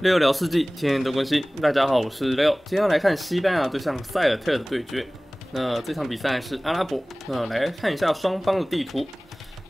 六聊世纪，天天都更新。大家好，我是六，今天来看西班牙对上塞尔特的对决。那这场比赛是阿拉伯。那来看一下双方的地图。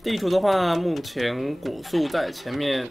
地图的话，目前果树在前面，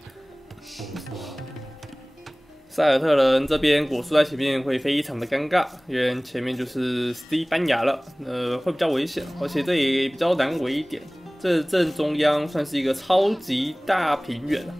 塞尔特人这边果树在前面会非常的尴尬，因为前面就是西班牙了，呃，会比较危险，而且这也比较难围一点。这正中央算是一个超级大平原了。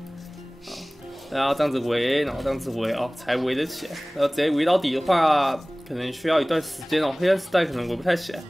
然后这样子围，然后这样子围哦，才围得起来。然后直接围到底的话，可能需要一段时间哦。黑暗时代可能围不太起来，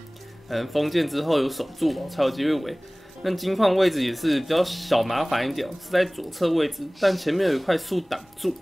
嗯，封建之后有守住哦，才有机会围。那金矿位置也是比较小麻烦一点，是在左侧位置，但前面有一块树挡住，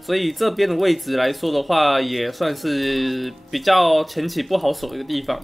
所以这边的位置来说的话，也算是比较前期不好守一个地方。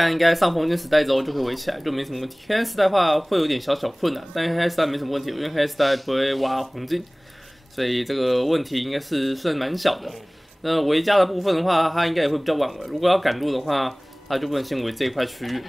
但应该上封建时代之后就会围起来，就没什么问题。黑暗时代的话会有点小小困难，但黑暗时代没什么问题，因为黑暗时代不会挖黄金，所以这个问题应该是算蛮小的。那围家的部分的话，它应该也会比较晚围。如果要赶路的话，它就不能先围这一块区域，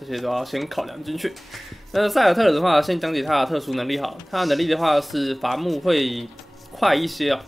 这些都要先考量进去。那塞尔特的话，先讲解他的特殊能力好，他的能力的话是伐木会快一些啊，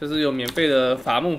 就是有免费的伐木。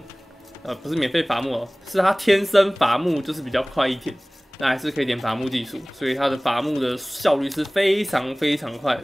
呃，不是免费伐木哦，是他天生伐木就是比较快一点，那还是可以点伐木技术，所以它的伐木的效率是非常非常快的，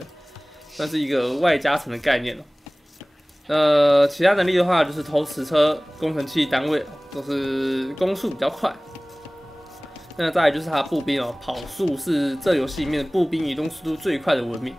算是一个外加成的概念了。呃，其他能力的话就是投石车、工程器单位都是攻速比较快。那再来就是它步兵哦，跑速是这游戏里面步兵移动速度最快的文明。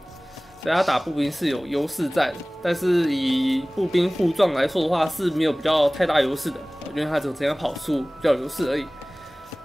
所以它打步兵是有优势在的，但是以步兵互撞来说的话是没有比较太大优势的，因为它只有这样跑速比较有优势而已。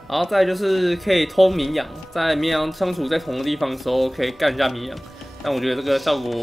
然后再就是可以偷绵羊，在绵羊相处在同个地方的时候可以干一下绵羊，但我觉得这个效果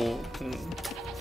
嗯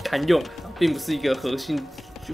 堪用，并不是一个核心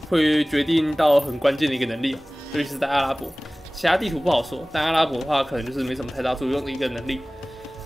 会决定到很关键的一个能力，尤其是在阿拉伯，其他地图不好说，但阿拉伯的话可能就是没什么太大作用的一个能力。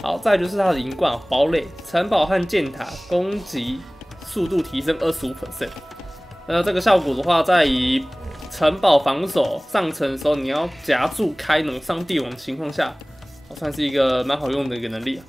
好，再就是它的银冠堡垒、城堡和箭塔攻击速度提升二十五 percent。那这个效果的话，在以城堡防守上层的时候，你要夹住开能上帝王的情况下，算是一个蛮好用的一个能力啊。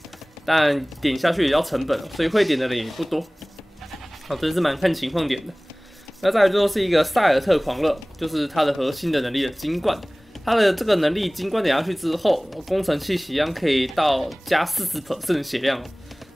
但点下去也要成本，所以会点的人也不多。好，真是蛮看情况点的。那再来最后是一个塞尔特狂热，就是它的核心的能力的金冠。它的这个能力，金冠点下去之后，工程器一样可以到加四十层血量。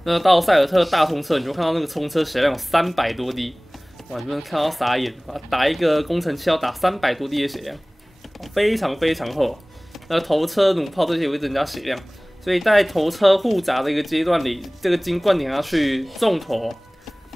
那到塞尔特大冲车，你就看到那个冲车血量有三百多滴，哇，你们看到傻眼哇！打一个工程器要打三百多滴的血量，非常非常厚。那头车弩炮这些也会增加血量，所以在头车互砸的一个阶段里，这个金冠点下去重头，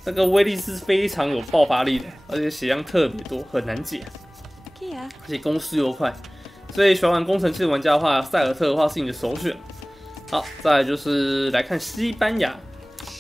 那个威力是非常有爆发力的，而且血量特别多，很难解，而且攻速又快。所以喜欢玩工程器的玩家的话，塞尔特的话是你的首选。好，再来就是来看西班牙。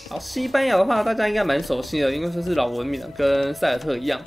好，西班牙的话大家应该蛮熟悉的，应该说是老文明了，跟塞尔特一样，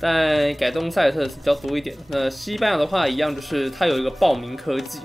但改动塞尔特是比较多一点。那西班牙的话一样，就是它有一个暴民科技，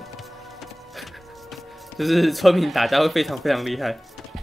就是村民打架会非常非常厉害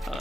啊！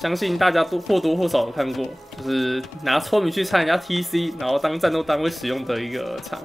相信大家都或多或少有看过，就是拿村民去拆人家 TC，然后当战斗单位使用的一个场。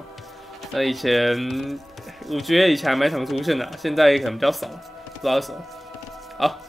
那以前。我觉得以前还蛮常出现的，现在可能比较少，不知道为什么。好，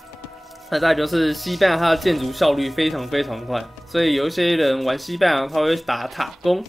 那再就是西班牙，它的建筑效率非常非常快，所以有一些人玩西班牙，他会打塔攻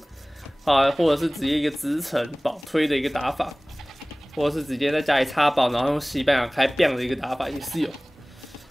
啊，或者是直接一个直城堡推的一个打法，或者是直接在家里插堡，然后用西班牙开 b 的一个打法也是有。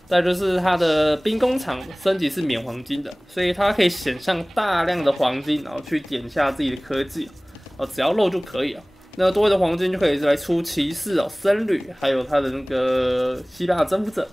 再就是它的兵工厂升级是免黄金的，所以它可以选上大量的黄金，然后去点下自己的科技，哦，只要漏就可以了。那多余的黄金就可以来出骑士哦，僧侣，还有他的那个西班牙征服者，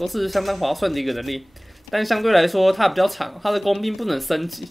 都是相当划算的一个能力。但相对来说，它比较长，它的工兵不能升级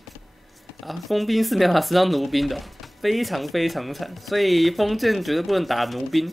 啊，工兵是没法升到弩兵的，非常非常惨。所以封建绝对不能打弩兵，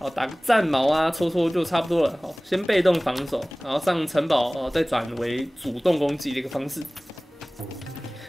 哦，打个战矛啊，戳戳就差不多了。哦，先被动防守，然后上城堡哦，再转为主动攻击的一个方式。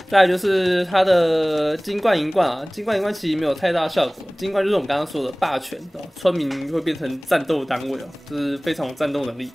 再就是它的金冠银冠啊，金冠银冠其实没有太大效果。金冠就是我们刚刚说的霸权哦，村民会变成战斗单位哦，就是非常有战斗能力。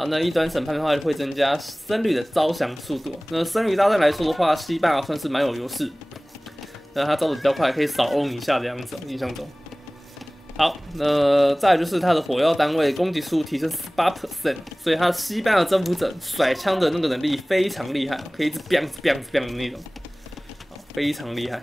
好，那一端审判的话会增加僧侣的招降速度。那僧侣大战来说的话，西班牙算是蛮有优势。那他招的比较快，可以少翁一下的样子，印象中。好，那再就是他的火药单位攻击速提升十八 percent，所以他西班牙征服者甩枪的那个能力非常厉害，可以一直 bang bang bang 的那种，非常厉害。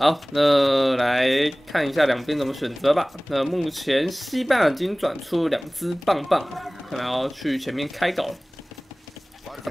好，那来看一下两边怎么选择吧。那目前西班牙已经转出两只棒棒，可能要去前面开搞了。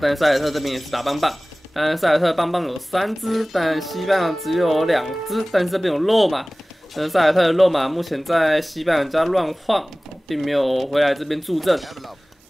但是塞尔特这边也是打棒棒，但是塞尔特棒棒有三只，但西班牙只有两只，但是这边有肉嘛。那塞尔特的肉马目前在西班牙家乱晃，并没有回来这边助阵。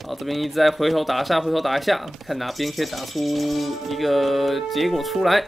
好，这边一直在回头打一下，回头打一下，看哪边可以打出一个结果出来。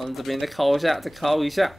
好，这边再敲一下，再敲一下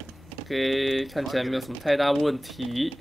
，OK，看起来没有什么太大问题。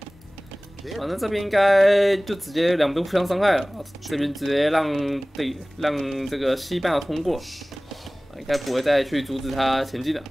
反正这边应该就直接两边互相伤害了。这边直接让对让这个西班牙通过，应该不会再去阻止他前进了。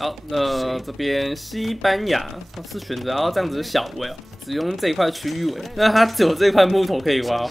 好，那这边西班牙是选择要这样子小围哦，只用这块区域围，那他只有这块木头可以挖。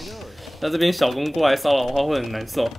那这边小攻过来骚扰的话会很难受。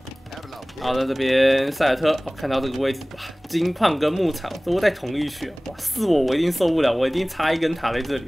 好，那这边塞尔特哦，看到这个位置，哇，金矿跟木材都在同一区，哇，是我我一定受不了，我一定插一根塔在这里。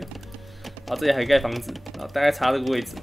好，这里还盖房子，然后大概插这个位置，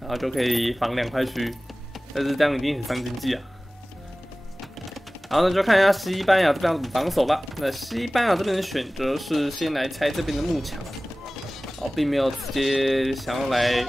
然后就可以防两块区，但是这样一定很伤经济啊。好，那就看一下西班牙这边怎么防守吧。那西班牙这边的选择是先来拆这边的木墙，哦，并没有直接想要来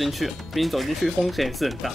进去，毕竟走进去风险是很大。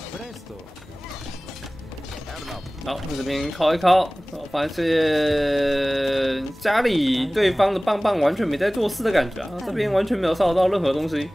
好，那这边敲一敲，我发现家里对方的棒棒完全没在做事的感觉啊，这边完全没有烧到任何东西，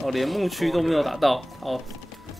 哦，连木区都没有打到，哦。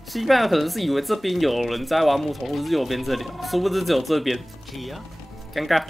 西班牙可能是以为这边有人在挖木头，或者是右边这里，殊不知只有这边。尴尬，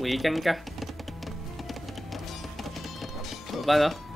为尴尬，怎么办呢？啊，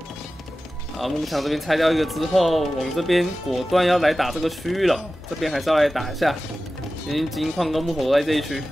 啊木墙这边拆掉一个之后，往这边果断要来打这个区域了。这边还是要来打一下，毕竟金矿跟木头都在这一区。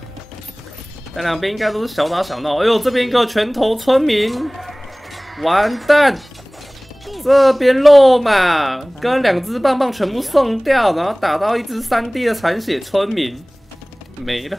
但两边应该都是小打小闹。哎呦，这边一个拳头村民，完蛋！这边肉嘛，跟两只棒棒全部送掉，然后打到一只三 D 的残血村民没了，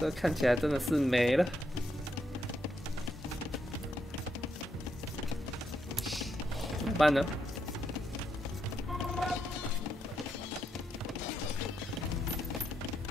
这看起来真的是没了，办呢？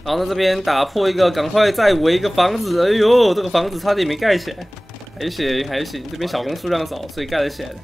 然后在这边打破一个，赶快再围一个房子。哎呦，这个房子差点没盖起来。还行还行，这边小工数量少，所以盖得起来的。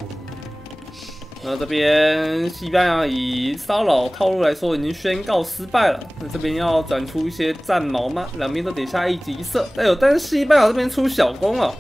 那这边西班牙以骚扰套路来说，已经宣告失败了。那这边要转出一些战矛吗？两边都得下一级一射。但有，但是西班牙这边出小工哦，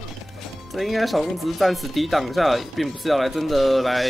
这应该小工只是暂时抵挡一下，并不是要来真的来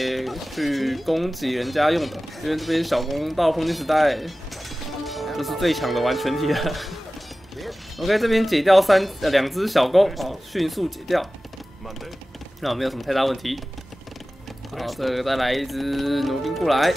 去攻击人家用的。因为这边小工到封建时代就是最强的完全体了。OK，这边解掉三呃两只小弓，哦，迅速解掉，那没有什么太大问题。好，这个再来一只弩兵过来，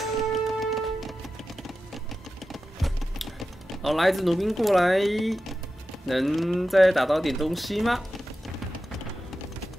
好，来一只弩兵过来，能再打到点东西吗？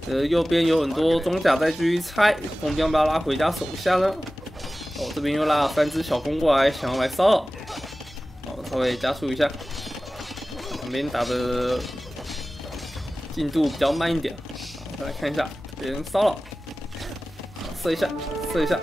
呃，右边有很多装甲在继续拆，弓兵要不要拉回家守下呢？哦，这边又拉了三只小弓过来，想要来骚扰，好，稍微加速一下。旁边打的进度比较慢一点，再来看一下别人骚扰，射一下，射一下，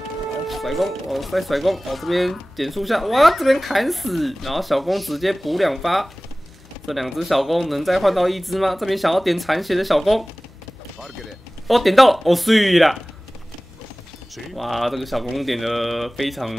甩弓，哦，再甩弓，哦，这边减速下，哇，这边砍死，然后小弓直接补两发，这两只小弓能再换到一只吗？这边想要点残血的小弓，哦，点到了，哦，碎了，哇，这个小弓点的非常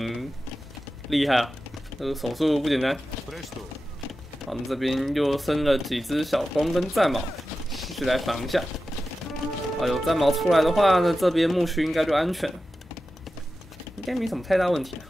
厉害啊，这个手速不简单。我们这边又升了几只小弓跟战矛，继续来防一下。啊，有战矛出来的话，那这边牧区应该就安全了，应该没什么太大问题了。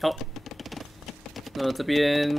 好，那这边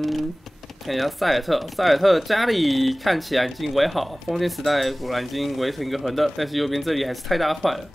看一下塞尔特，塞尔特家里看起来已经围好，封建时代果然已经围成一个横的，但是右边这里还是太大块了，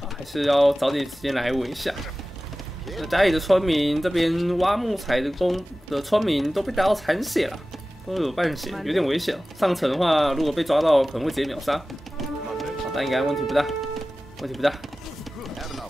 啊，还是要找点时间来围一下。那家里的村民这边挖木材的工的村民都被打到残血了，都有半血，有点危险。上层的话，如果被抓到，可能会直接秒杀。但应该问题不大，问题不大。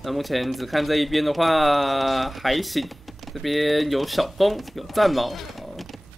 那目前只看这一边的话还行，这边有小弓，有战矛，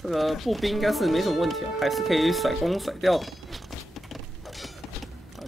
这个步兵应该是没什么问题啊，还是可以甩弓甩掉的。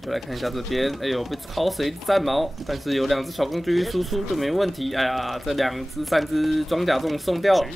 就来看一下这边，哎呦，被敲死一只战矛，但是有两只小工具输出就没问题。哎呀，这两只、三只装甲种送掉了。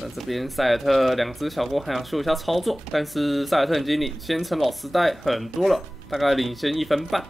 那这边塞尔特两只小工还想秀一下操作，但是塞尔特经理先城堡时代很多了，大概领先一分半。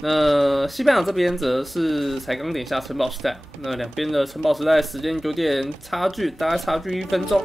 那西班牙这边则是才刚点下城堡时代，那两边的城堡时代时间有点差距，大概差距一分钟。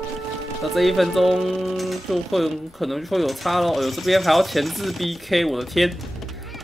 那这一分钟就会可能就会有差喽。哎呦，这边还要前置 BK，我的天！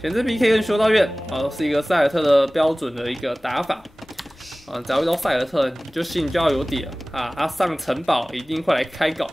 前置 BK 跟修道院啊，是一个塞尔特的标准的一个打法啊。只要遇到塞尔特，你就心里就要有底了啊。他上城堡一定会来开搞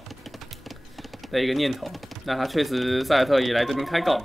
的一个念头。那他确实塞尔特也来这边开搞。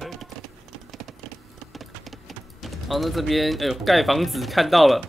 好，那这边哎呦盖房子看到了，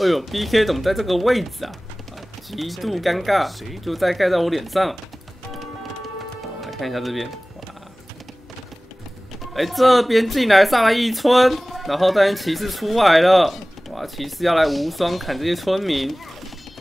哎呦 BK 怎么在这个位置啊？极度尴尬，就在盖在我脸上。好，来看一下这边，哇！哎，这边进来上来一村，然后但是骑士出来了，哇！骑士要来无双砍这些村民，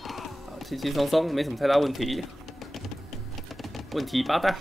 啊，轻轻松松，没什么太大问题。问题八大。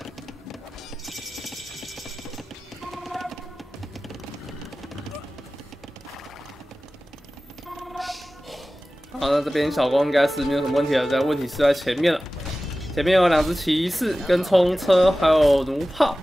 好，那这边小光应该是没有什么问题了。这问题是在前面了，前面有两只骑士跟冲车，还有弩炮。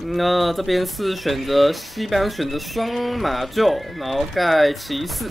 那这边是选择西班选择双马厩，然后盖骑士，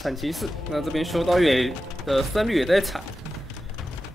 铲骑士。那这边修道院的胜率也在铲。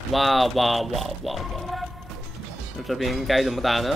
哇哇哇哇哇！那这边该怎么打呢？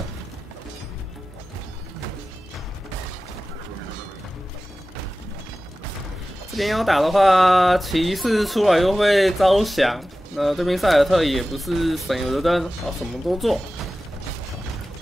这边要打的话，骑士出来又会招降。那对面塞尔特也不是省油的灯，啊，什么都做。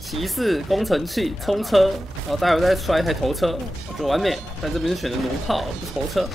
骑士、工程器、冲车，然后待会再出来一台头车，就完美。但这边选择弩炮，是头车。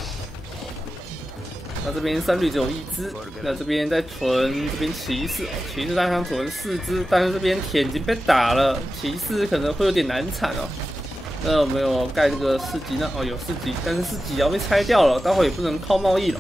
那这边三率只有一只，那这边在存这边骑士，骑士单枪存四只，但是这边铁已经被打了，骑士可能会有点难产哦。那有没有盖这个四级呢？哦，有四级，但是四级要被拆掉了，待会也不能靠贸易了。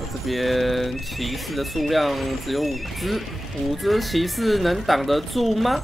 我这边骑士的数量只有五只，五只骑士能挡得住吗？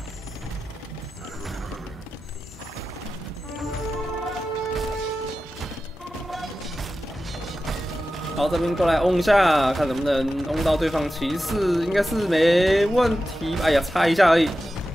好，这边过来嗡一下，看能不能嗡到对方骑士，应该是没问题。哎呀，差一下而已。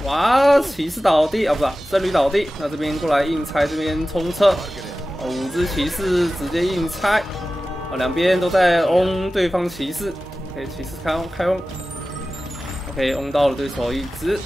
哇！骑士倒地啊，不是圣女倒地。那这边过来硬拆，这边冲车，五只骑士直接硬拆，啊，两边都在嗡对方骑士。OK，骑士开开嗡，OK，嗡到了对手一只。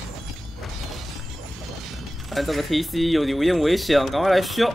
看这个 TC 有点危危险，赶快来修。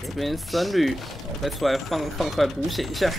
这边僧侣，再出来放放出来补血一下。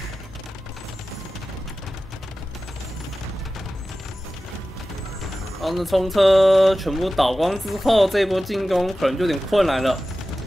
然后冲车全部倒光之后，这一波进攻可能就有点困难了，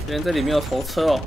因为这里没有头车哦。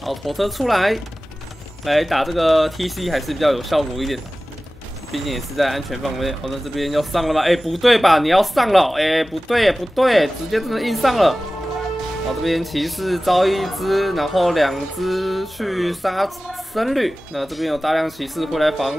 好，头车出来，来打这个 TC 还是比较有效果一点，毕竟也是在安全范围内。好，那这边要上了吧？哎，不对吧？你要上了？哎，不对，不对，直接真的硬上了。好，这边骑士招一只，然后两只去杀。僧侣，那这边有大量骑士会来防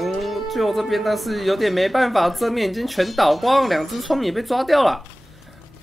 救这边，但是有点没办法，正面已经全倒光，两只村民也被抓掉了，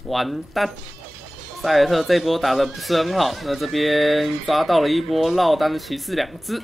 完蛋！塞尔特这波打的不是很好，那这边抓到了一波落单的骑士两只，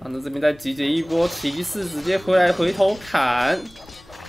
啊，那这边再集结一波骑士，直接回来回头砍，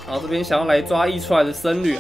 然后这边想要来抓溢出来的僧侣，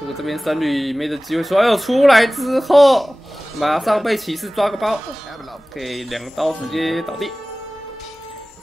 如果这边僧侣没得机会说，哎呦，出来之后。马上被骑士抓个包，给两刀直接倒地。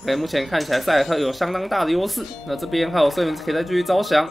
OK，目前看起来塞尔特有相当大的优势。那这边还有圣元可以再继续招降。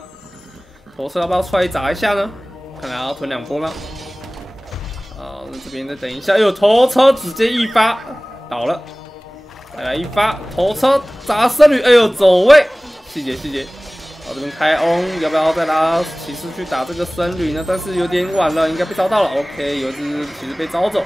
头车要不要出来砸一下呢？看来要囤两波了。啊，那这边再等一下。哎呦，头车直接一发倒了，再来一发头车砸圣女。哎呦，走位，细节细节。这边开翁，要不要再拉骑士去打这个僧侣呢？但是有点晚了，应该被招到了。OK，有一只骑士被招走，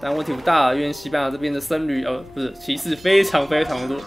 但问题不大，因为西班牙这边的僧侣呃不是骑士非常非常的多。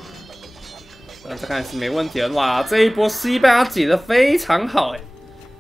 那这看是没问题了。哇，这一波西班牙解的非常好哎，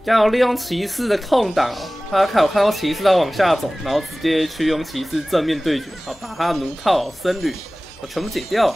刚好利用骑士的空档，他看我看到骑士在往下走，然后直接去用骑士正面对决，好把他的弩炮僧侣我全部解掉。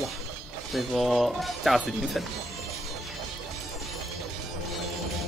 哇，这波价值凌城。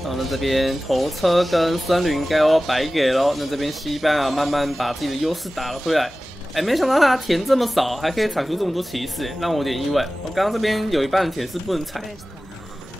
然后呢，这边头车跟孙驴应该要白给喽。那这边西班牙慢慢把自己的优势打了回来。哎，没想到他田这么少，还可以产出这么多骑士，让我有点意外。我刚刚这边有一半的铁是不能踩，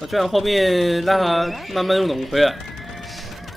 我居然后面让他慢慢用龙回来。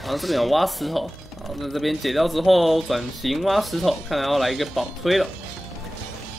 然后这边有挖石头，好，那这边解掉之后转型挖石头，看来要来一个保推了。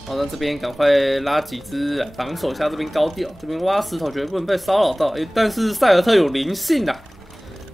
好，那这边赶快拉几只来防守一下这边高地哦。这边挖石头绝对不能被骚扰到。哎，但是塞尔特有灵性的，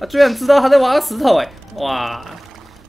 他居然知道他在挖石头。哎，哇！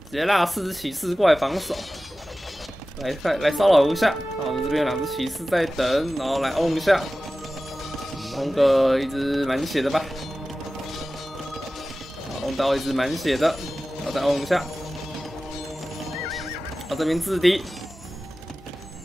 直接拉四只骑士过来防守，来来来骚扰一下。好，这边有两只骑士在等，然后来嗡一下，嗡个一只满血的吧。好，嗡到一只满血的，然后再嗡一下。好，这边自敌。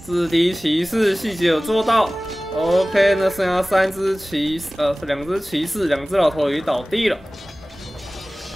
四敌骑士细节有做到，OK，那剩下三只骑士，呃，两只骑士，两只老头已经倒地了。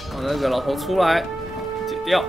好，那个老头出来，解掉。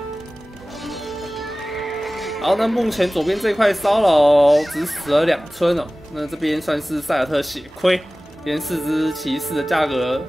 好，那目前左边这块骚扰只死了两村哦，那这边算是塞尔特血亏，连四只骑士的价格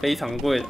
非常贵的。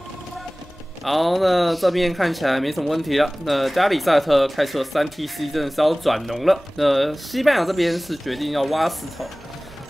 好，那这边看起来没什么问题了。那加里萨特开出了三 TC，真的是要转农了。那西班牙这边是决定要挖石头，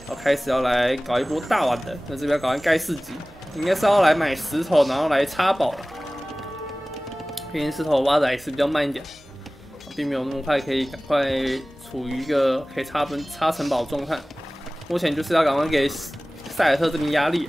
要开始要来搞一波大玩的。那这边搞完盖四级，应该是要来买石头，然后来插宝。了。毕竟石头挖的还是比较慢一点，并没有那么快可以赶快处于一个可以插分插城堡状态。目前就是要赶快给塞尔特这边压力，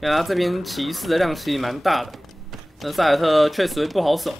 因为他这边骑士的量其实蛮大的。那塞尔特确实不好守。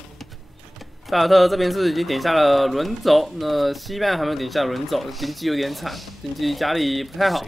塞尔特这边是已经点下了轮轴，那西班牙还没有点下轮轴，经济有点惨，经济家里不太好，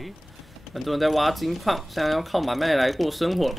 很多人在挖金矿，现在要靠买卖来过生活了。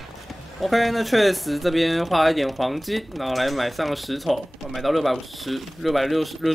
OK，那确实这边花一点黄金，然后来买上了石头，买到六百五十、六百六十六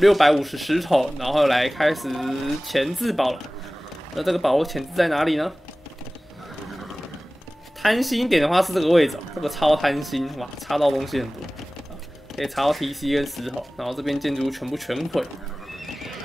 六百五十石头，然后来开始前置宝了。那这个宝物前置在哪里呢？贪心一点的话是这个位置，这个超贪心，哇，插到东西很多，可以插到 TC 跟石头，然后这边建筑全部全毁，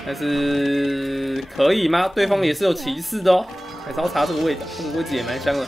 但是可以吗？对方也是有骑士的哦，还是要插这个位置，这个位置也蛮香的。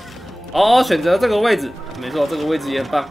哦，选择这个位置，没错，这个位置也很棒，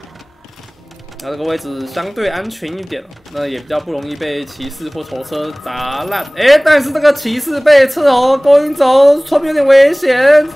然后这个位置相对安全一点那也比较不容易被骑士或头车砸烂。哎，但是这个骑士被刺头勾引走，说明有点危险。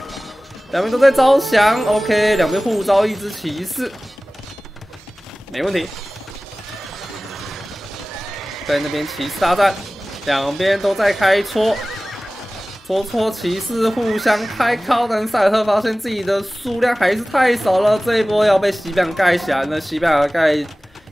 两边都在招降，OK，两边互招一只骑士，没问题。在那边骑士大战，两边都在开戳，戳戳骑士互相开靠，但塞尔特发现自己的数量还是太少了，这一波要被西班牙盖起来。那西班牙盖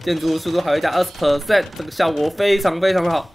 建筑速度还会加二十 percent，这个效果非常非常的好。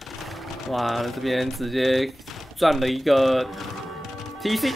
哇，这边直接赚了一个 TC，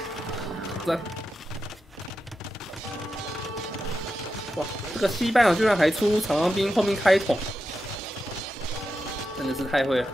赞。这个西班牙居然还出长枪兵后面开桶，真的是太会了。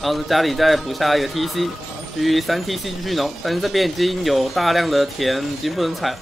然后家里再补下一个 TC，啊，继续三 TC 继续农，但是这边已经有大量的田已经不能采了，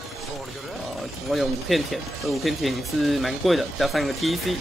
啊，总共有五片田，这五片田也是蛮贵的，加上一个 TC，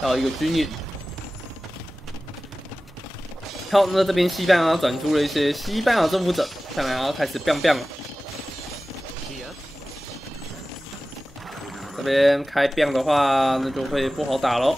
还有一个军营。好，那这边西班牙转出了一些西班牙征服者，看来要开始 biang bang 了。这这边开变的话，那就会不好打喽。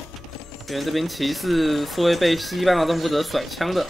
因为这边骑士是会被西班牙征服者甩枪的。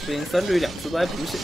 这边僧侣两只都在补血，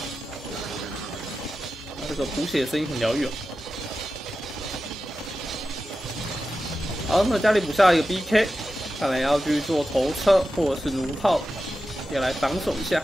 这个补血声音很疗愈哦。好，那家里补下一个 BK，看来要去做头车或者是弩炮，也来防守一下。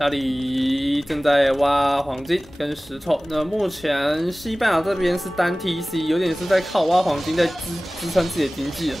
家里正在挖黄金跟石头。那目前西班牙这边是单 TC，有点是在靠挖黄金在支支撑自己的经济了。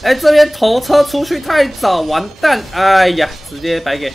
哎，这边头车出去太早，完蛋！哎呀，直接白给。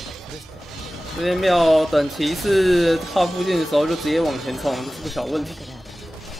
这边没有等骑士靠附近的时候就直接往前冲，这是个小问题。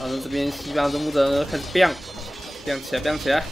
然后这边西班牙征服者开始变，变起来，变起来。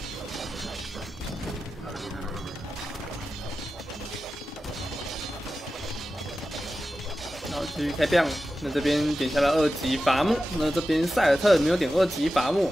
继续开变，那这边点下了二级伐木，那这边塞尔特没有点二级伐木，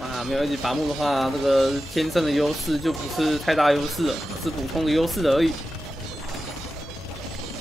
啊，没有二级伐木的话，这个天生的优势就不是太大优势了，是普通的优势而已。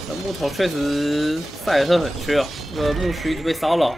那木头确实塞尔特很缺哦，这个木区一直被骚扰，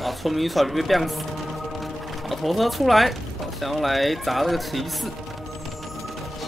啊，村民一出来就被病死。啊，头车出来，想要来砸这个骑士，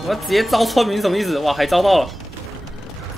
我直接招村民什么意思？哇，还招到了，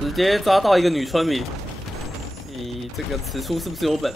直接抓到一个女村民。你这个此处是不是有本？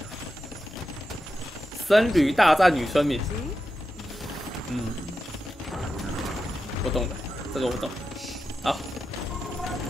僧侣大战女村民。嗯，我懂的，这个我懂。好，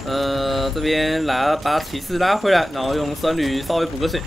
呃，这边来把骑士拉回来，然后用僧侣稍微补个血。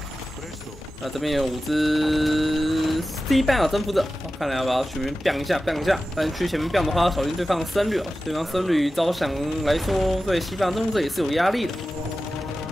那这边有五只 C 半的征服者，看来要不要全面 ban 一下 ban 一下。但是去前面 ban 的话，小心对方僧侣哦，对方僧侣招降来说，对西半征服者也是有压力的。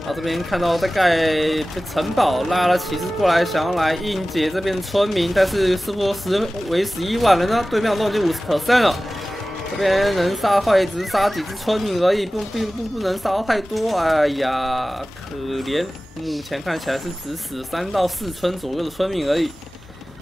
啊，这边看到在盖城堡，拉了骑士过来，想要来应解这边村民，但是是否十为时已晚了呢？对面都已经五十 percent 了，这边能杀坏只是杀几只村民而已，不并不不能杀太多。哎呀，可怜，目前看起来是只死三到四村左右的村民而已，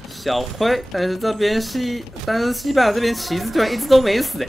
小亏。但是这边西，但是西班牙这边骑士居然一直都没死哎，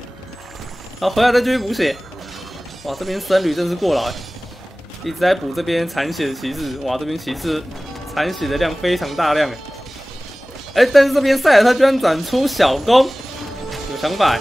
好，回来再继续补血。哇，这边僧侣真是过劳哎。一直在补这边残血的骑士，哇，这边骑士残血的量非常大量哎，哎，但是这边塞尔特居然转出小弓，有想法，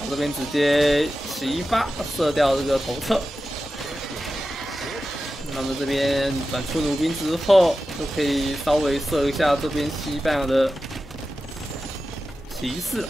我这边直接齐发射掉这个头侧，那么这边转出弩兵之后，就可以稍微射一下这边西班牙的骑士，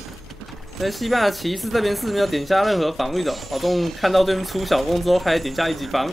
但西班牙骑士这边是没有点下任何防御的，好中看到对面出小弓之后，开始点下一级防。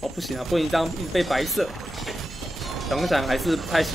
哦，不行啊，不能这样一直被白色。想想还是不太行，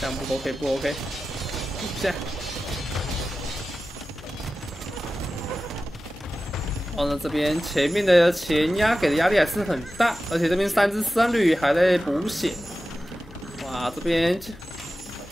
这样不 OK，不 OK。现在，哦，那这边前面的前压给的压力还是很大，而且这边三只僧侣还在补血。哇，这边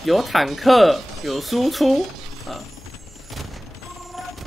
有坦克，有输出啊，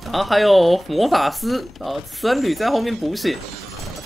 然后还有魔法师，然后僧侣在后面补血。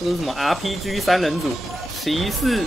这是什么 RPG 三人组？骑士、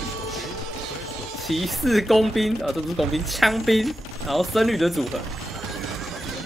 骑士工兵啊，这不是工兵，枪兵，然后僧侣的组合，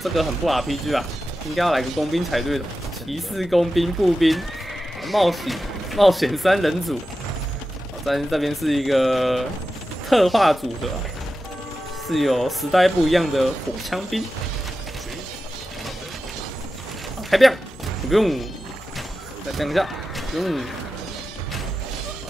这个很不 RPG 啊，应该要来个工兵才对的。骑士、工兵、步兵、冒险冒险三人组，但是这边是一个特化组合，是有时代不一样的火枪兵。开变，不用，再等一下。嗯，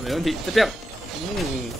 没问题，这边，嗯，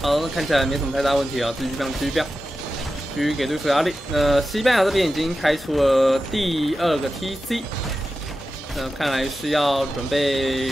好，看起来没什么太大问题啊，继续变，继续变，继续给对手压力。那西班牙这边已经开出了第二个 TC，那看来是要准备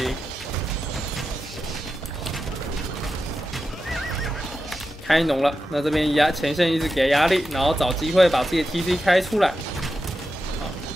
开农了。那这边压前线一直给压力，然后找机会把自己的 TC 开出来。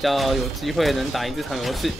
较有机会能打赢这场游戏。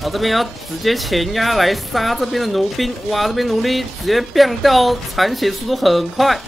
好，这边要直接前压来杀这边的弩兵。哇，这边弩力直接变掉，残血速度很快。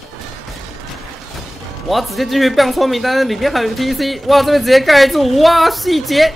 哇直接继续变聪明，但是里面还有个 TC。哇，这边直接盖住。哇，细节。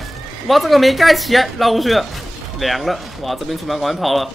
哇，这个没盖起来，绕过去了，凉了。哇，这边出门赶快跑了。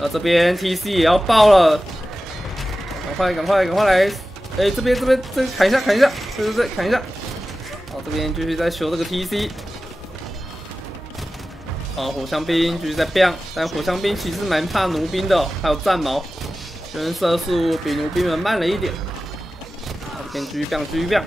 那这边 TC 也要爆了，赶快赶快赶快来！哎，这边这边这砍一下砍一下，对对对，砍一下。这边继续在修这个 TC。啊，火枪兵继续在 ban，但火枪兵其实蛮怕弩兵的，还有战矛，跟射速比弩兵们慢了一点。好，这边继续 ban，继续 ban，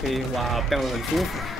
可以哇，ban 的很舒服。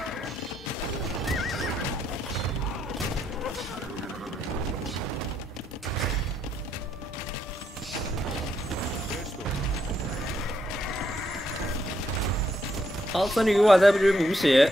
好，僧侣我在继续补血，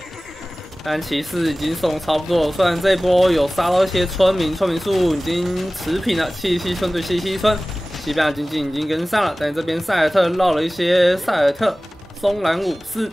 但骑士已经送差不多。虽然这波有杀到一些村民，村民数已经持平了，七七村对七七村，西班牙经济已经跟上了。但这边塞尔特绕了一些塞尔特松兰武士，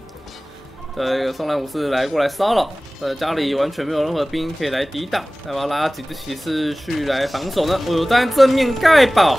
对，松兰武士来过来骚扰，呃，家里完全没有任何兵可以来抵挡，那要拉几只骑士去来防守呢？哦，但正面盖堡，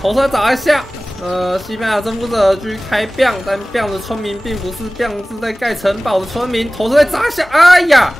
头上砸一下。呃，西班牙征服者继续开 b 但 b 的村民并不是 b 是在盖城堡的村民，头是在砸下，哎呀！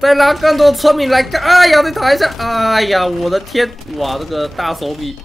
再拉更多村民来盖，哎呀！再打一下，哎呀！我的天，哇，这个大手笔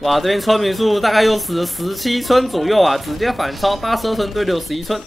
哇，这边村民数大概又死了十七村左右啊，直接反超八十二村对六十一村。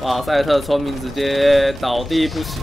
哇，赛特村民直接倒地不起，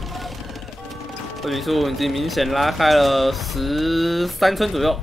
村民数已经明显拉开了十三村左右。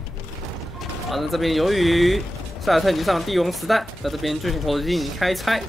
好，那这边由于赛特已经上了帝王时代，在这边巨型投石机已经开拆。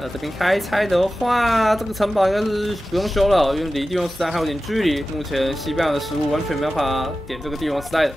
那这边开拆的话，这个城堡应该是不用修了，因为离帝王时代还有点距离。目前西班牙的食物完全没办法点这个帝王时代的。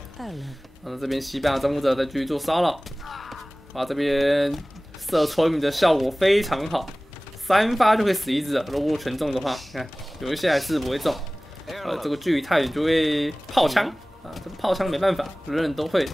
那这边西班牙征服者在继续做骚扰，啊，这边射村民的效果非常好，三发就会死一只了。如果全中的话，看有一些还是不会中，呃，这个距离太远就会炮枪啊，这个炮枪没办法，人人都会。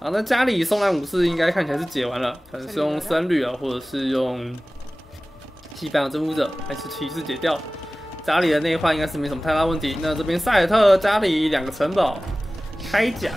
啊，那家里松兰武士应该看起来是解完了，可能是用三绿啊，或者是用西班牙征服者，还是骑士解掉。家里的内换应该是没什么太大问题。那这边塞尔特家里两个城堡开甲，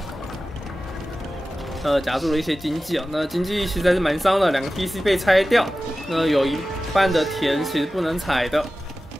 呃，夹住了一些经济啊。那经济实在是蛮伤的，两个 PC 被拆掉，那有一半的田其实不能采的。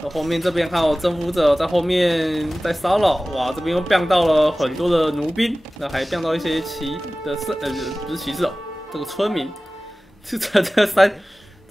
那后面这边还有征服者在后面在骚扰，哇，这边又变到了很多的奴兵，那还变到一些骑的士，呃，不是骑士哦，这个村民，这这这三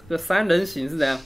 这个三人行是怎样？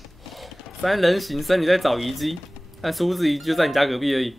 三人行身你在找遗迹？但殊不知就在你家隔壁而已。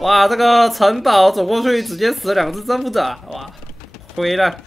哇，这个城堡走过去直接死了两只征服者，哇，回来。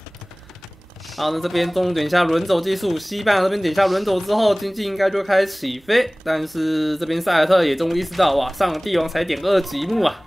好，那这边中点一下轮走技术，西班牙这边点一下轮走之后，经济应该就开始起飞。但是这边塞尔特也终于意识到，哇，上帝王才点二级木啊，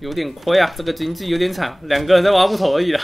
有点亏啊，这个经济有点惨，两个人在挖木头而已了。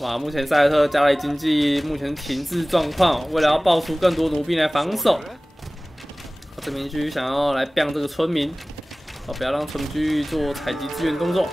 哇，目前塞尔特家里经济目前停滞状况，为了要爆出更多奴兵来防守。这边继续想要来 ban 这个村民，哦，不要让村居做采集资源动作。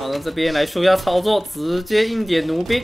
好，那这边来说一下操作，直接硬点奴兵，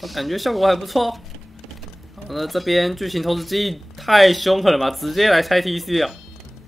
我感觉效果还不错。好，那这边巨型投石机太凶狠了吧，直接来拆 TC 了。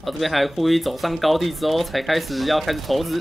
好，这边还故意走上高地之后才开始要开始投掷。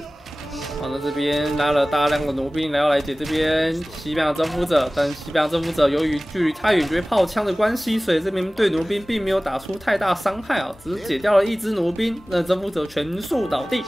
好，那这边拉了大量的奴兵来要来解这边西班牙征服者，但西班牙征服者由于距离太远，因为炮枪的关系，所以这边对奴兵并没有打出太大伤害啊，只是解掉了一只奴兵，那征服者全数倒地，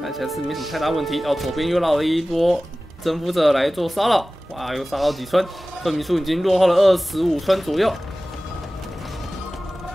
看起来是没什么太大问题。哦，左边又绕了一波征服者来做骚扰，哇，又杀到几村，村民数已经落后了二十五村左右。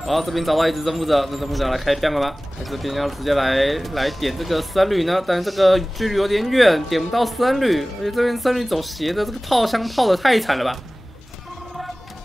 好，这边找到一只征服者，那征服者来开枪了吗？还是这边要直接来来点这个僧侣呢？但是这个距离有点远，点不到僧侣，而且这边僧侣走斜的，这个炮枪炮的太惨了吧！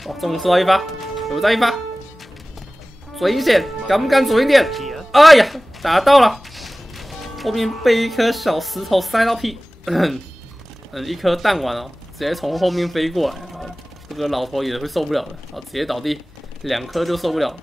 哇，终于收到一发，有再一发，准一点，敢不敢准一点？哎呀，打到了，后面被一颗小石头塞到屁，嗯，一颗弹丸哦，直接从后面飞过来，这个老头也会受不了的，好，直接倒地。两颗就受不了。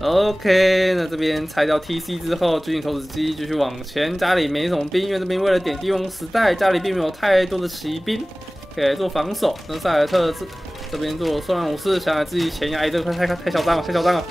OK，那这边拆掉 TC 之后，巨型投石机继续往前。家里没什么兵，因为这边为了点帝王时代，家里并没有太多的骑兵可以做防守。那塞尔特这这边做双狼武士，想来自己前压，这个太太太嚣张了，太嚣张了，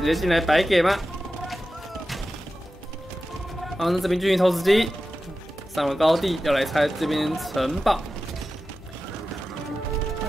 直接进来白给吗？好，那这边巨型投石机上了高地，要来拆这边城堡。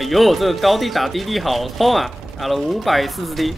哎呦，这个高地打滴滴好痛啊！打了五百四十滴，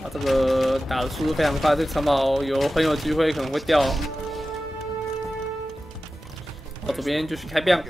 啊，这个打的速度非常快，这个城堡有很有机会可能会掉。到左边就去开 bang，bang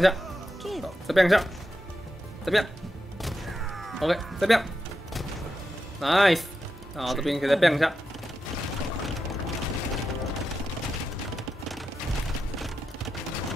下，再 bang 下，再 bang，OK，再 bang，nice，然后这边可以再 bang 下。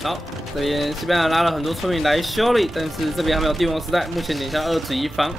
好，这边西班牙拉了很多村民来修理，但是这边还没有帝王时代，目前点下二指一防，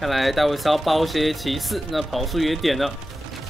看来待会是要包些骑士，那跑速也点了。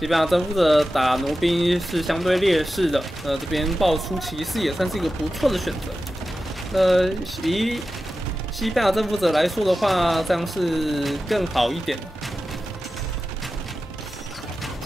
西班牙征服者打奴兵是相对劣势的，那这边爆出骑士也算是一个不错的选择。那以西班牙征服者来说的话，这样是更好一点。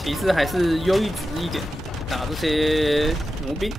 骑士还是优异值一点，打这些奴兵。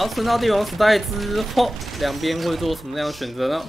然后升到帝王时代之后，两边会做什么样的选择呢？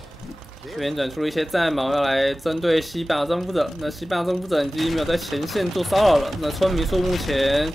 这边转出了一些战矛要来针对西班牙征服者。那西班牙征服者已经没有在前线做骚扰了。那村民数目前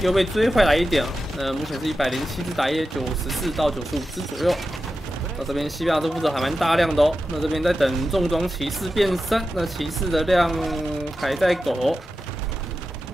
又被追回来一点了。那目前是一百零七只打野，九十四到九十五只左右。那这边西班牙征服者还蛮大量的哦。那这边在等重装骑士变身，那骑士的量还在狗。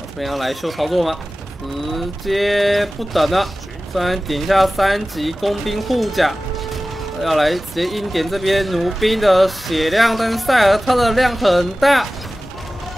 这边要来秀操作吗？直接不等了，虽然点一下三级工兵护甲，要来直接硬点这边弩兵的血量，但是塞尔特的量很大。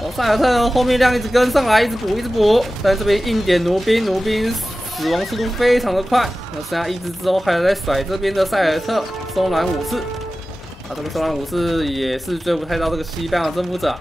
哦，塞尔特后面量一直跟上来，一直补，一直补。但这边硬点弩兵，弩兵死亡速度非常的快。那剩下一只之后，还有在甩这边的塞尔特松兰武士。啊，这个松兰武士也是追不太到这个西班牙征服者。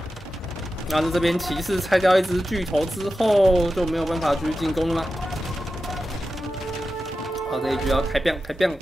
然后这边骑士拆掉一只巨头之后，就没有办法继续进攻了吗？好，这一局要开变，开变，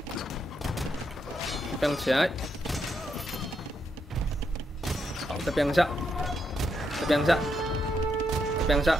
变起来。好，再变一下。再变一下，再变一下，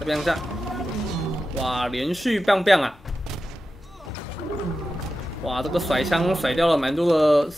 再变一下，哇，连续变变啊！哇，这个甩枪甩掉了蛮多的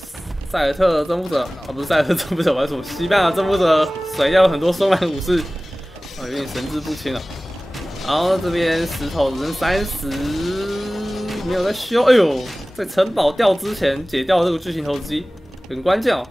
塞尔特征服者啊，不是塞尔特征服者，我说西班牙征服者甩掉了很多松兰武士，啊，有点神志不清了。然后这边石头只剩三十，没有在修。哎呦，在城堡掉之前解掉这个巨型投石机，很关键哦。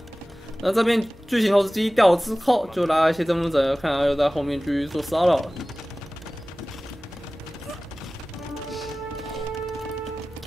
那这边巨型投石机掉之后，就拉一些征服者，看来又在后面继续做骚扰了。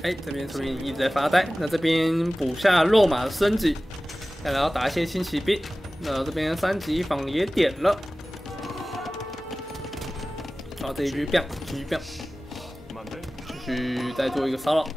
哎，这边说明一直在发呆。那这边补下落马的升级，看来打一些轻骑兵。那这边三级坊也点了。好，这一局变，继续变，继续再做一个骚扰。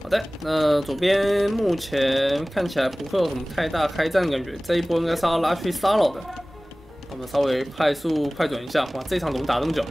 好的，那左边目前看起来不会有什么太大开战的感觉，这一波应该是要拉去骚扰的。我们稍微快速快转一下，哇，这场怎么打这么久？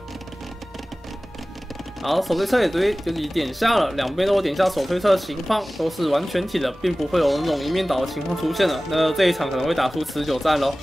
好，手推车也堆，就是点下了，两边都点下手推车的情况，都是完全体的，并不会有那种一面倒的情况出现了。那这一场可能会打出持久战喽。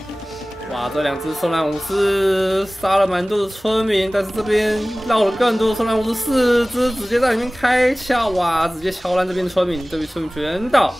哇，这两只松兰武士杀了蛮多的村民，但是这边绕了更多的松兰武士，四只直接在里面开窍，哇，直接敲烂这边的村民，这边村民全倒。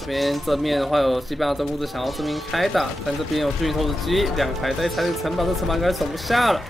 这边正面的话有西班牙征服者想要这边开打，但这边有巨型投石机，两排在拆这城堡，这城堡应该守不下了。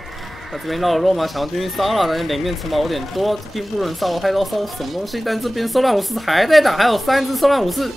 那这边绕了肉马想要进行骚扰，但是里面城堡有点多，并不能骚扰太多，骚什么东西？但这边松兰武士还在打，还有三只松兰武士。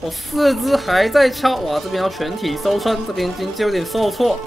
我四只还在敲，哇！这边要全体收村，这边经济有点受挫。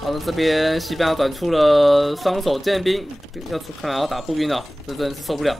好的，这边西班牙转出了双手剑兵，要出看来要打步兵了，这真的是受不了。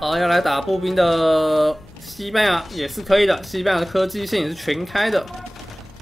好，要来打步兵的西班牙也是可以的，西班牙的科技线也是全开的。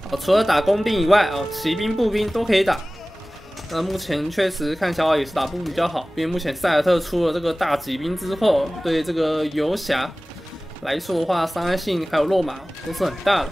好，除了打工兵以外，哦，骑兵、步兵都可以打。那目前确实看起来也是打步比较好，因为目前塞尔特出了这个大骑兵之后，对这个游侠来说的话，伤害性还有落马都是很大的。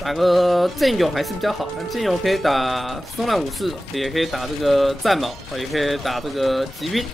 打个剑勇还是比较好，那剑勇可以打松兰武士，也可以打这个战矛，也可以打这个骑兵。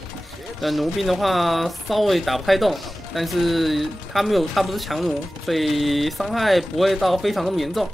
那弩兵的话稍微打不太动，但是他没有，他不是强弩，所以伤害不会到非常那么严重。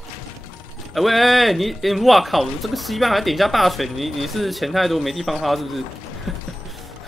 哎喂，你你哇靠！这个西班还点一下霸权，你你是钱太多没地方花是不是？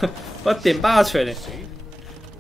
我要点霸权嘞！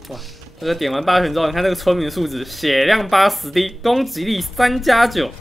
哇，这个点完霸权之后，你看这个村民的数值，血量八十滴，攻击力三加九，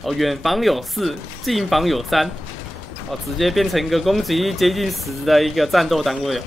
哦，远防有四，近防有三，哦，直接变成一个攻击力接近十的一个战斗单位哦。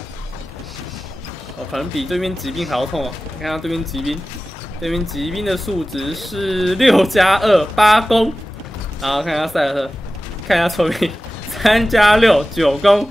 哦，可能比对面骑兵还要痛哦。你看下对面骑兵，对面骑兵的数值是六加二，八攻。然后看一下塞尔特，看一下村民，三加六九攻，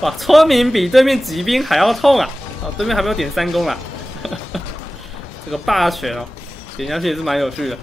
哇，村民比对面骑兵还要痛啊！啊，对面还没有点三攻啊，这个霸权哦，点下去也是蛮有趣的。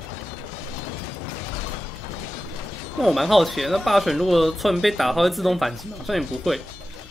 那我蛮好奇，那霸权如果村民被打，它会自动反击吗？好像也不会。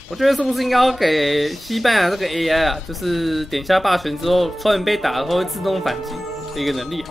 我觉得是不是应该要给西班牙这个 AI 啊，就是点下霸权之后，村民被打的话会自动反击的一个能力啊？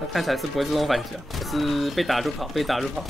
那看起来是不会自动反击啊，是被打就跑，被打就跑。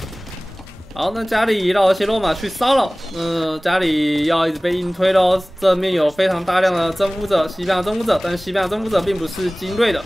好，那家里绕一些罗马去骚扰，那家里要一直被硬推喽。正面有非常大量的征服者，西班牙征服者，但西班牙征服者并不是精锐的，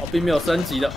哦，并没有升级的。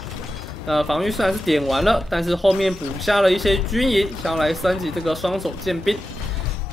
那防御虽然是点完了，但是后面补下了一些军营，想要来升级这个双手剑兵。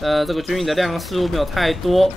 呃，这个军营的量似乎没有太多，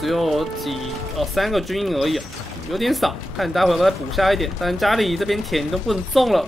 只有几哦三个军营而已。有点少，看你待会要再补下一点。但家里这边田都不能种了，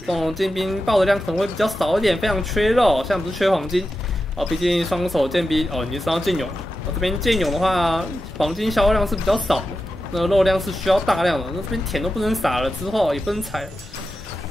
这种剑兵爆的量可能会比较少一点，非常缺肉，现在不是缺黄金哦，毕竟双手剑兵哦，你是要剑勇，哦这边剑勇的话，黄金消耗量是比较少的，那肉量是需要大量的，那这边田都不能撒了，之后也不能采，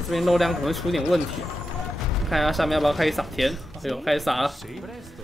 这边肉量可能会出点问题。看一下下面要不要开始撒田，哎呦，开始撒了，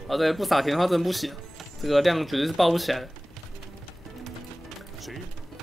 好这不撒田的话真不行，这个量绝对是爆不起来的。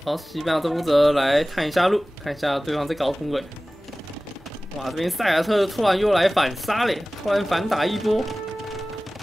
好，西班牙征服者来探一下路，看一下对方在搞什么鬼。哇，这边塞尔特突然又来反杀嘞，突然反打一波。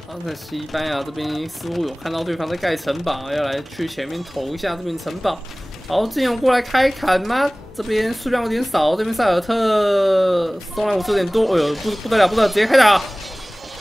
好，那西班牙这边似乎有看到对方在盖城堡，要来去前面投一下这边城堡。好，金勇过来开砍吗？这边数量有点少，这边塞尔特松兰武士有点多。哎呦，不不得了，不得了，直接开打。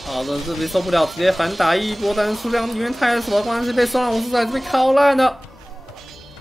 好的，这边受不了，直接反打一波，但是数量因为太少，关系被松兰武士在这边敲烂了。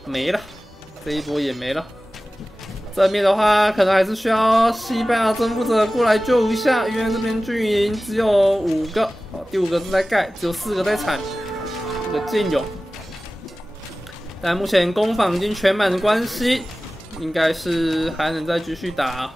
没了，这一波也没了。正面的话，可能还是需要西班牙征服者过来救一下，因为这边军营只有五个，哦，第五个是在盖，只有四个在铲。这个剑勇，但目前攻防已经全满的关系，应该是还能再继续打。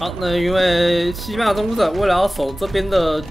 好，那因为西班牙征服者为了要守这边的。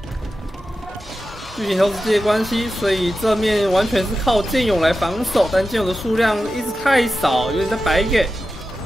剧情投资机的关系，所以这面完全是靠剑勇来防守，但剑勇的数量一直太少，有点在白给，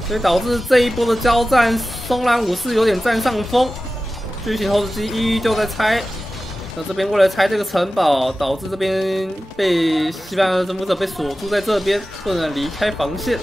所以导致这一波的交战，松兰武士有点占上风。剧情投石机依旧在拆，那这边为了拆这个城堡，导致这边被西班牙征服者被锁住在这边，不能离开防线。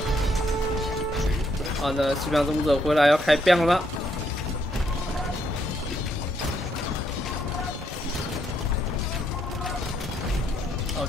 好，那西班牙征服者回来要开兵了。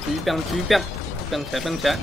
狙兵狙兵，兵起来兵起来！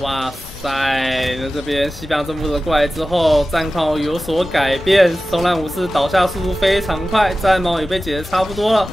哇塞，那这边西班牙征服者过来之后，战况有所改变。松兰武士倒下速度非常快，战矛也被解的差不多了。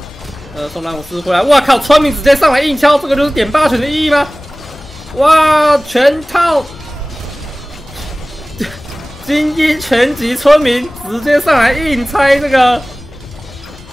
呃，松兰武士回来，哇靠！村民直接上来硬敲，这个就是点霸权的意义吗？哇，全套精英全级村民直接上来硬拆这个。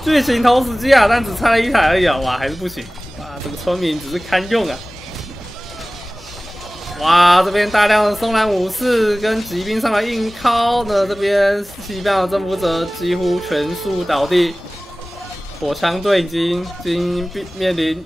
巨型投石机啊，但只差了一台而已啊！哇，还是不行！哇，这个村民只是堪用啊！哇，这边大量的松兰武士跟骑兵上来硬敲，那这边西班牙征服者几乎全数倒地，火枪队已经经面临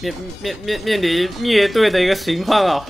面面面面临灭队的一个情况啊！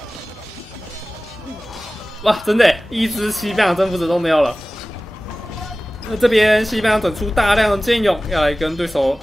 哇，真的，一支西班牙征服者都没有了。那这边西班牙整出大量的剑勇，要来跟对手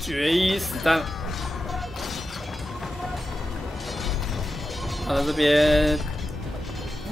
决一死战。那这边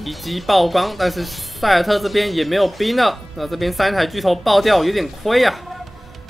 一击曝光，但是塞尔特这边也没有兵了。那这边三台巨头爆掉，有点亏啊。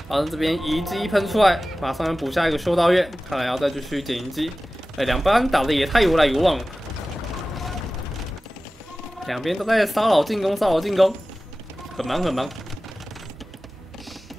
好，这边一击喷出来，马上要补下一个修道院，看来要再继续捡一击。哎，两班打的也太有来有往了，两边都在骚扰进攻，骚扰进攻。很忙很忙，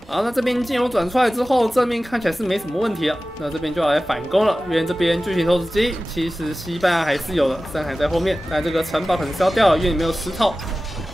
好，那这边剑勇转出来之后，正面看起来是没什么问题了。那这边就要来反攻了，因为这边巨型投石机其实西班牙还是有的，山海在后面，但这个城堡可能是要掉了，因为你没有石头，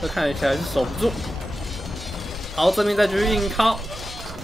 这看起来是守不住。好，正面再继续硬靠，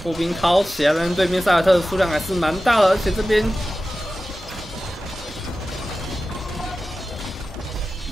步兵靠起来，但对面塞尔特的数量还是蛮大的，而且这边。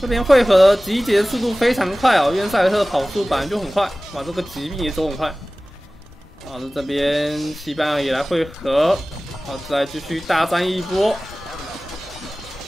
这边汇合集结速度非常快哦，因为塞尔特跑速本来就很快，哇，这个疾病也走很快。好，那这边西班牙也来汇合，好，再继续大战一波。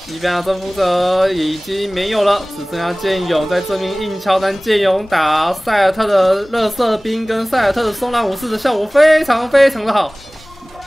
西班牙征服者已经没有了，只剩下剑勇在这边硬敲，但剑勇打塞尔特的热色兵跟塞尔特的松兰武士的效果非常非常的好，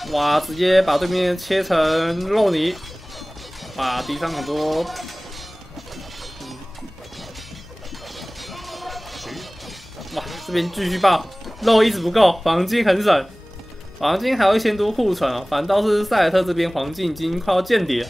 哇，直接把对面切成肉泥，哇，地上很多。这边继续爆，肉一直不够，黄金很省，黄金还有一千多库存哦。反倒是塞尔特这边黄金已经快要见底了，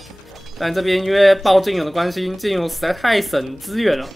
但这边因为爆金勇的关系，金勇实在太省资源了，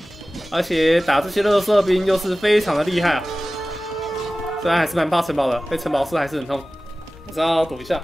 而且打这些热色兵又是非常的厉害啊。虽然还是蛮怕城堡的，被城堡射还是很痛，还是要躲一下。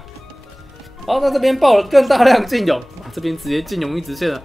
好，那这边爆了更大量金勇，哇，这边直接金勇一直线了。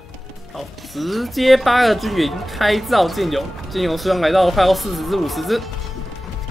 好，直接八个军营开造剑勇，剑勇数量来到了快要四十至五十只。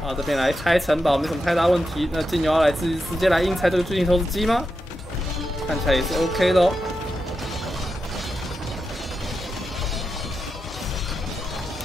啊，这边来拆城堡没什么太大问题。那金牛要来自直接来硬拆这个巨型投石机吗？看起来也是 OK 的哦。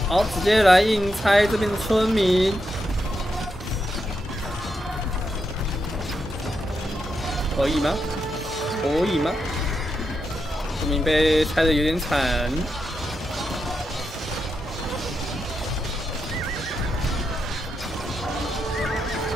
好，直接来硬拆这边的村民。可以吗？可以吗？明被拆的有点惨。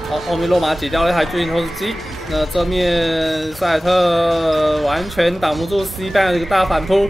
好，后面落马解掉了一台巨型投石机。那这面塞特完全挡不住西班牙的一个大反扑。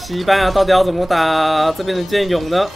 西班牙到底要怎么打这边的剑勇呢？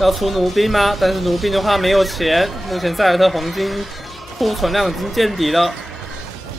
要出弩兵吗？但是弩兵的话没有钱。目前塞尔特黄金库存量已经见底了。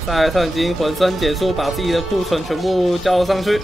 塞尔特已经浑身解数，把自己的库存全部交了上去。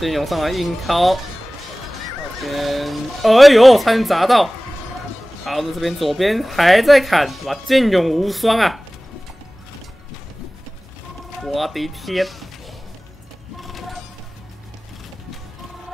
剑勇上来硬敲，这边，哎呦，差点砸到。好，那这边左边还在砍，哇，剑勇无双啊！我的天！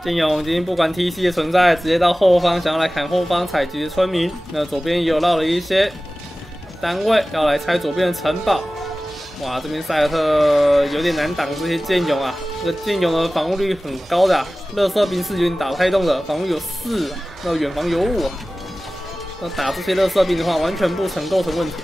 剑勇已经不管 TC 的存在，直接到后方想要来砍后方采集的村民。那左边也有绕了一些单位要来拆左边的城堡。哇，这边塞尔特有点难挡这些剑勇啊！这个剑勇的防御率很高的，啊乐色兵是有点打不太动的，防御有四，那远防有五。那打这些乐色兵的话，完全不成构成问题，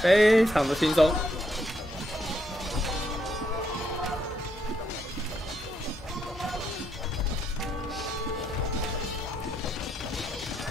非常的轻松。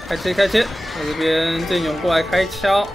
开切开切，那这边剑勇过来开枪。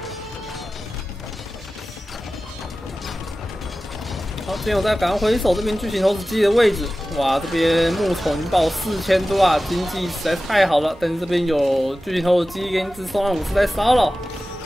好，剑勇在赶快回手这边巨型投石机的位置。哇，这边木虫爆四千多啊，经济实在太好了。但是这边有巨型投石机跟一只松浪武士在骚扰，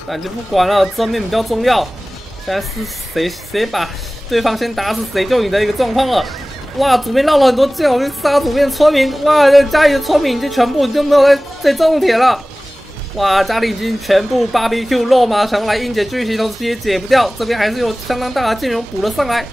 那就不管了，正面比较重要。现在是谁谁把对方先打死，谁就赢的一个状况了。哇，左边绕了很多箭，我去杀左边村民。哇，这家里的村民已经全部就没有在在种田了。哇，家里已经全部 BBQ 肉嘛，想要来硬解巨型投石机也解不掉。这边还是有相当大的剑勇补了上来。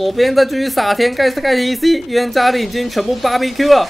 左边再继续撒田盖盖 TC，因为家里已经全部 BBQ 了。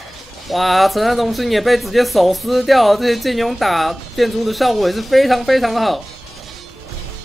哇，城寨中心也被直接手撕掉了。这些剑勇打建筑的效果也是非常非常的好。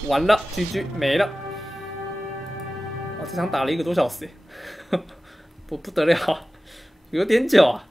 完了，GG 没了。哇，这场打了一个多小时，不不得了，有点久啊。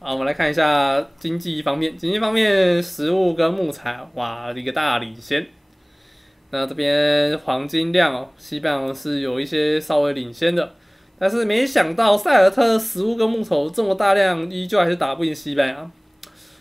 好，我们来看一下经济方面，经济方面，食物跟木材，哇，一个大领先。那这边黄金量哦，西班牙是有一些稍微领先的，但是没想到塞尔特食物跟木头这么大量，依旧还是打不赢西班牙，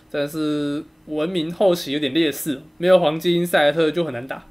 真是文明后期有点劣势，没有黄金，塞尔特就很难打。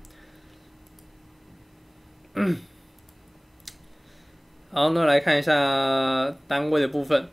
好，那来看一下单位的部分。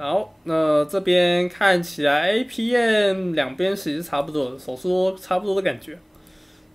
好，那这边看起来 APM 两边其实差不多，手速差不多的感觉。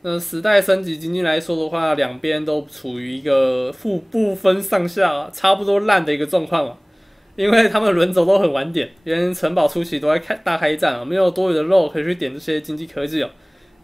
那时代升级经济来说的话，两边都处于一个负不分上下，差不多烂的一个状况啊。因为他们轮走都很晚点，连城堡初期都在开大开战啊，没有多余的肉可以去点这些经济科技哦，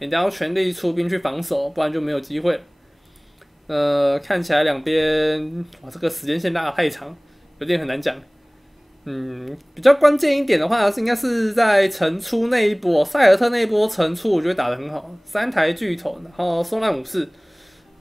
一定要全力出兵去防守，不然就没有机会。呃，看起来两边哇，这个时间线拉的太长，有点很难讲。嗯，比较关键一点的话是应该是在城出那一波，塞尔特那一波城出，我觉得打得很好，三台巨头，然后松烂武士，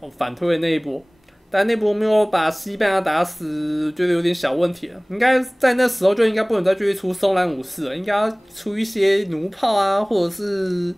哦反推的那一波，但那波没有把西班牙打死，觉得有点小问题了。应该在那时候就应该不能再继续出松烂武士了，应该要出一些弩炮啊，或者是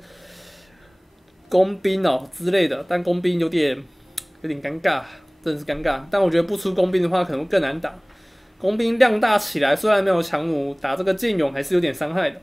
工兵哦之类的。但工兵有点有点尴尬，真的是尴尬。但我觉得不出工兵的话，可能更难打。工兵量大起来，虽然没有强弩，打这个剑勇还是有点伤害的。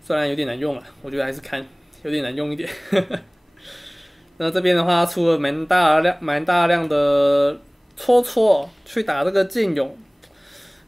虽然有点难用了，我觉得还是看有点难用一点。那这边的话，出了蛮大量、蛮大量的戳戳去打这个剑勇，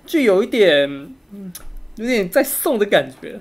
就有一点，有点在送的感觉。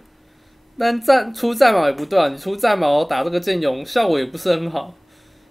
但战出战矛也不对，你出战矛打这个剑勇，效果也不是很好。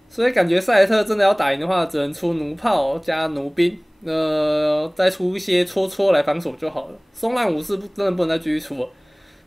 所以感觉赛特真的要打赢的话，只能出弩炮加弩兵。呃，再出一些戳戳来防守就好了。松烂武士不真的不能再继续出了，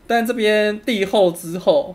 但这边地后之后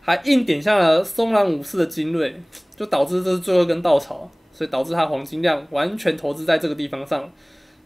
还硬点下了松烂武士的精锐，就导致这是最后一根稻草，所以导致他黄金量完全投资在这个地方上。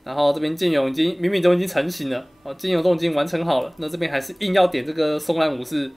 然后这边剑勇已经明明都已经成型了，哦，剑勇都已经完成好了，那这边还是硬要点这个松兰武士，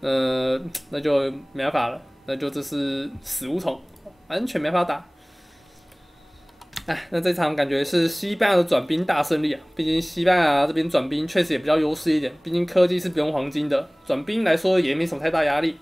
呃，那就没办法了，那就这是死无从，完全没法打。哎，那这场感觉是西班牙的转兵大胜利啊！毕竟西班牙这边转兵确实也比较优势一点，毕竟科技是不用黄金的，转兵来说也没什么太大压力。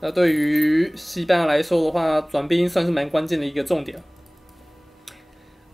那对于西班牙来说的话，转兵算是蛮关键的一个重点。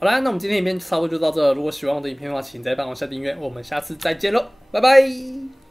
好啦，那我们今天影片差不多就到这。如果喜欢我的影片的话，请在帮我下订阅。我们下次再见喽，拜拜。